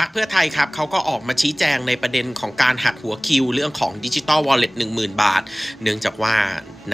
พักเพื่อไทยครับเขาก็ออกมาชี้แจงในประเด็นของการหักหัวคิว เรื่องของดิจิตอลวอลเล็ตหนึ่งบาท เนื่องจากว่า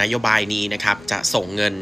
นโยบายนี้นะครับจะส่งเงิน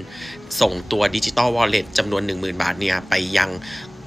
ส่งตัวดิจิตอลวอลเล็ตจำนวน 10,000 บาทเนี่ยไปยัง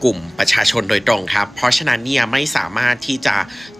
กลุ่มประชาชนโดยตรงครับ เพราะฉะนั้นเนี่ยไม่สามารถที่จะ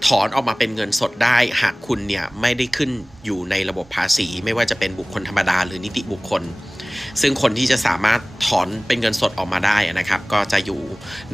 ถอนออกมาเป็นเงินสดได้ หากคุณเนี่ยไม่ได้ขึ้นอยู่ในระบบภาษี ไม่ว่าจะเป็นบุคคลธรรมดาหรือนิติบุคคล ซึ่งคนที่จะสามารถถอนเป็นเงินสดออกมาได้นะครับ ก็จะอยู่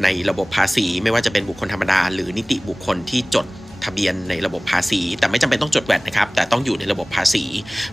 ในระบบภาษี ไม่ว่าจะเป็นบุคคลธรรมดา หรือนิติบุคคลที่จด ทะเบียนในระบบภาษี แต่ไม่จำเป็นต้องจดแวดนะครับ แต่ต้องอยู่ในระบบภาษี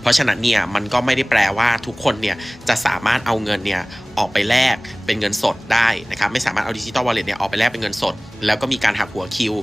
เพราะฉะนั้นเนี่ยมันก็ไม่ได้แปลว่าทุกคนเนี่ยจะสามารถเอาเงินเนี่ยออกไปแลกเป็นเงินสดได้นะครับ ไม่สามารถเอาดิจิตอลวอลเล็ตเนี่ยออกไปแลกเป็นเงินสด แล้วก็มีการหักหัวคิว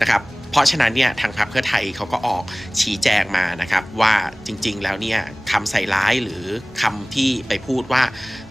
นะครับเพราะฉะนั้นเนี่ยทางพรรคเพื่อไทยเขาก็ออกชี้แจงมานะครับ ว่าจริงๆแล้วเนี่ยคำใส่ร้ายหรือคำที่ไปพูดว่า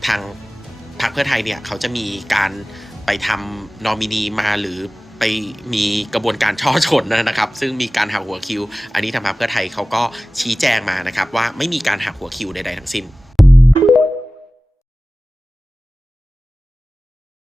ทางพรรคเพื่อไทยเนี่ยเขาจะมีการไปทำนอมินีมาหรือ ไปมีกระบวนการช่อชนนะครับ ซึ่งมีการหักหัวคิว อันนี้ทางพรรคเพื่อไทยเขาก็ชี้แจงมานะครับว่าไม่มีการหักหัวคิวใดๆทั้งสิ้น